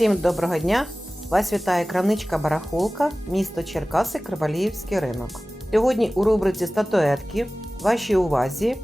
Всім доброго дня! Вас вітає крамничка Барахолка, місто Черкаси, Криваліївський ринок. Сьогодні у рубриці статуетки вашій увазі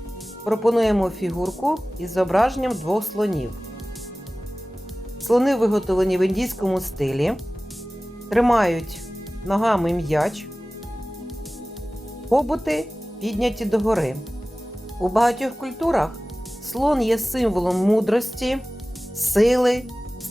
пропонуємо фігурку із зображенням двох слонів. Слони виготовлені в індійському стилі, тримають ногами м'яч, побути підняті догори. У багатьох культурах слон є символом мудрості, сили,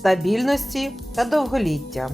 стабільності та довголіття.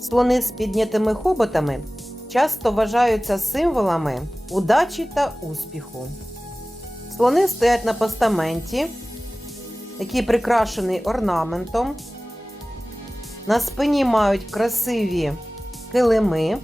Слони з піднятими хоботами часто вважаються символами удачі та успіху. Слони стоять на постаменті, який прикрашений орнаментом. На спині мають красиві килими.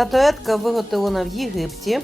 Статуетка виготовлена в Єгипті.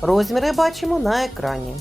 Розміри бачимо на екрані.